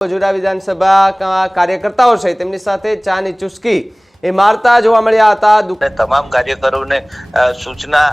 મજુરા વિધાનસભા કાર્યકર્તાઓ છે, તેમની સાથે ચાની ચુસ્કી એ મારતા જોવા મળ્યા હતા. તમામ કાર્યકરોને સૂચના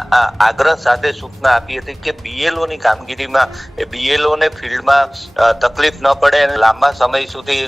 આગ્રહ સાથે સૂચના આપી હતી કે બીએલઓ ની કામગીરીમાં બીએલઓ ને ફિલ્ડમાં તકલીફ ન પડે અને લાંબા સમય સુધી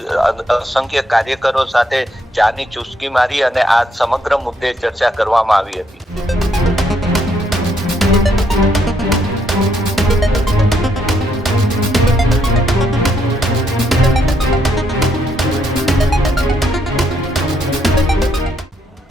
અસંખ્ય કાર્યકરો સાથે ચાની ચુસ્કી મારી અને આ સમગ્ર મુદ્દે ચર્ચા કરવામાં આવી હતી.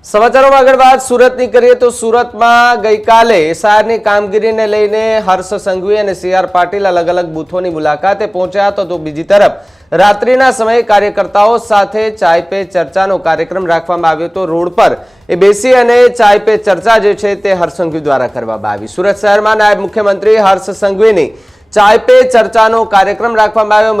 સમાચારોમાં આગળ વાત સુરતની કરીએ તો સુરતમાં ગઈકાલે એસઆરની કામગીરીને લઈને હર્ષ સંઘવી અને સી આર પાટીલ અલગ અલગ બૂથોની મુલાકાતે પહોંચ્યા હતા. તો બીજી તરફ, રાત્રિના સમયે કાર્યકર્તાઓ સાથે ચાય પે ચર્ચાનો કાર્યક્રમ રાખવામાં આવ્યો હતો. રોડ પર એ બેસી અને ચાય પે ચર્ચા જે છે તે હર્ષ સંઘવી દ્વારા કરવામાં આવી. સુરત શહેરમાં નાયબ મુખ્યમંત્રી હર્ષ સંઘવીની ચાય પે ચર્ચાનો કાર્યક્રમ રાખવામાં આવ્યો.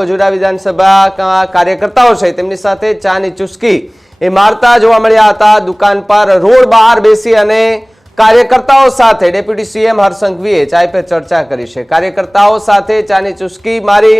મજુરા વિધાનસભા કાર્યકર્તાઓ છે તેમની સાથે ચાની ચુસ્કી એ મારતા જોવા મળ્યા હતા. દુકાન પર રોડ બહાર બેસી અને કાર્યકર્તાઓ સાથે ડેપ્યુટી સીએમ હર્ષંઘવીએ ચાય પર ચર્ચા કરી છે. કાર્યકર્તાઓ સાથે ચાની ચુસ્કી મારી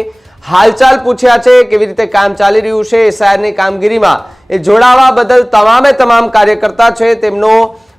હાલચાલ પૂછ્યા છે કેવી રીતે કામ ચાલી રહ્યું છે. એસઆઈઆરની કામગીરીમાં એ જોડાવા બદલ તમામે તમામ કાર્યકર્તા છે. તેમનો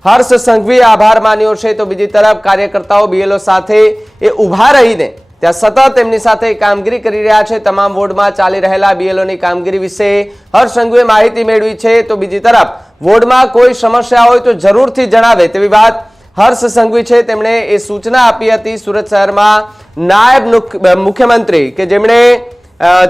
હર્ષ સંઘવીએ આભાર માન્યો છે. તો બીજી તરફ કાર્યકર્તાઓ, બીએલઓ સાથે એ ઊભા રહીને ત્યાં સતત તેમની સાથે કામગીરી કરી રહ્યા છે. તમામ વોર્ડમાં ચાલી રહેલા બીએલઓની કામગીરી વિશે હર્ષ માહિતી મેળવી છે. તો બીજી તરફ, વોર્ડમાં કોઈ સમસ્યા હોય તો જરૂરથી જણાવે. તેવી વાત હર્ષ સંઘવી છે. તેમણે એ સૂચના આપી હતી સુરત શહેરમાં નાયબ મુખ- મુખ્યમંત્રી કે જેમણે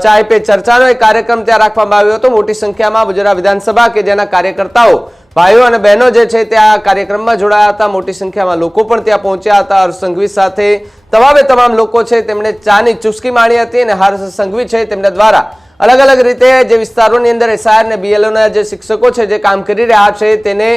ચાય પે ચર્ચાનો એક કાર્યક્રમ ત્યાં રાખવામાં આવ્યો હતો. મોટી સંખ્યામાં ગુજરાત વિધાનસભા કે જેના કાર્યકર્તાઓ ભાઈઓ અને બહેનો જે છે ત્યાં કાર્યક્રમમાં જોડાયા હતા. મોટી સંખ્યામાં લોકો પણ ત્યાં પહોંચ્યા હતા. હર્ષ સંઘવી સાથે તમામે તમામ લોકો છે તેમણે ચાની ચુસ્કી માણી હતી અને હર્ષ સંઘવી છે તેમના દ્વારા અલગ અલગ રીતે જે વિસ્તારોની અંદર એસઆર અને બીએલઓના જે શિક્ષકો છે જે કામ કરી રહ્યા છે તેને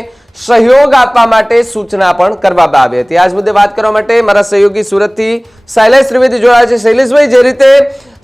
સહયોગ આપવા માટે સૂચના પણ કરવામાં આવી હતી. આજ મુદ્દે વાત કરવા માટે મારા સહયોગી સુરતથી શૈલેષ ત્રિવેદી જોડાયા છે. શૈલેષભાઈ, જે રીતે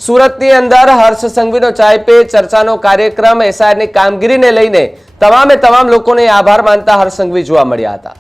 સુરતની અંદર હર્ષ સંઘવીનો ચાય પે ચર્ચાનો કાર્યક્રમ એસઆરની કામગીરીને લઈને તમામે તમામ લોકોને આભાર માનતા હર્ષ સંઘવી જોવા મળ્યા હતા.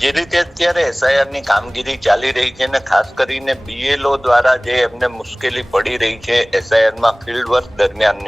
જે રીતે અત્યારે એસઆઈઆરની કામગીરી ચાલી રહી છે અને ખાસ કરીને બીએલઓ દ્વારા જે એમને મુશ્કેલી પડી રહી છે એસઆઈઆરમાં ફિલ્ડ વર્ક દરમિયાન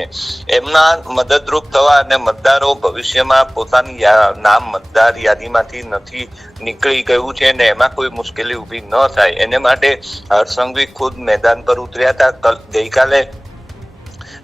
એમના મદદરૂપ થવા અને મતદારો ભવિષ્યમાં પોતાની નામ મતદાર યાદીમાંથી નથી નીકળી ગયું છે અને એમાં કોઈ મુશ્કેલી ઊભી ન થાય. એને માટે હરસંઘવી ખુદ મેદાન પર ઉતર્યા હતા. ગઈકાલે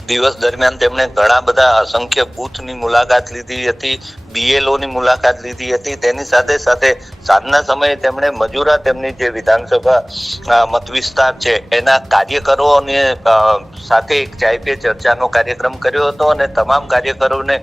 દિવસ દરમિયાન તેમણે ઘણા બધા અસંખ્ય બૂથની મુલાકાત લીધી હતી. બીએલઓ ની મુલાકાત લીધી હતી. તેની સાથે સાથે સાંજના સમયે તેમણે મજૂરા તેમની જે વિધાનસભા મત વિસ્તાર છે, એના કાર્યકરોને સાથે એક ચાય પે ચર્ચાનો કાર્યક્રમ કર્યો હતો અને તમામ કાર્યકરોને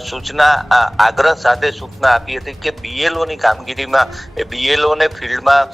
સૂચના આગ્રહ સાથે સૂચના આપી હતી કે બીએલઓ ની કામગીરીમાં બીએલઓ ને ફિલ્ડમાં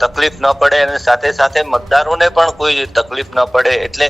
તકલીફ ન પડે અને સાથે સાથે મતદારોને પણ કોઈ તકલીફ ન પડે એટલે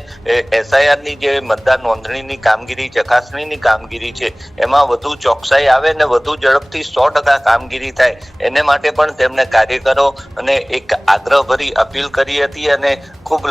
એસઆઈઆરની જે મતદાર નોંધણીની કામગીરી ચકાસણીની કામગીરી છે, એમાં વધુ ચોકસાઈ આવે ને વધુ ઝડપથી સો ટકા કામગીરી થાય, એને માટે પણ તેમને કાર્યકરો અને એક આગ્રહભરી અપીલ કરી હતી અને ખૂબ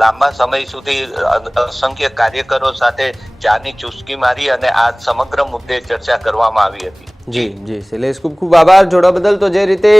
લાંબા સમય સુધી અસંખ્ય કાર્યકરો સાથે ચાની ચુસ્કી મારી અને આ સમગ્ર મુદ્દે ચર્ચા કરવામાં આવી હતી. જી જી, શૈલેષ, ખૂબ ખૂબ આભાર. જોડા બદલ તો જે રીતે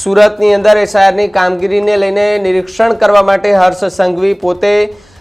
સુરતની અંદર એસઆઈઆરની કામગીરીને લઈને નિરીક્ષણ કરવા માટે હર્ષ સંઘવી પોતે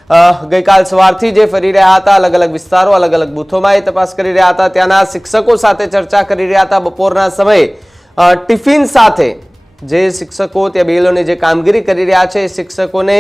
ગઈકાલ સવારથી જે ફરી રહ્યા હતા અલગ અલગ વિસ્તારો અલગ અલગ બૂથોમાં એ તપાસ કરી રહ્યા હતા. ત્યાંના શિક્ષકો સાથે ચર્ચા કરી રહ્યા હતા. બપોરના સમયે ટિફિન સાથે જે શિક્ષકો ત્યાં બેલોની જે કામગીરી કરી રહ્યા છે, એ શિક્ષકોને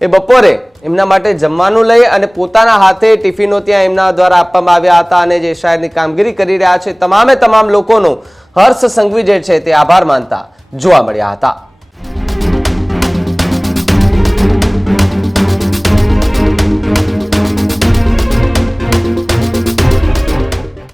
એ બપોરે એમના માટે જમવાનું લઈ અને પોતાના હાથે ટિફિનો ત્યાં એમના દ્વારા આપવામાં આવ્યા હતા અને જે શાયદની કામગીરી કરી રહ્યા છે, તમામે તમામ લોકોનો હર્ષ સંઘવી જે છે, તે આભાર માનતા જોવા મળ્યા હતા.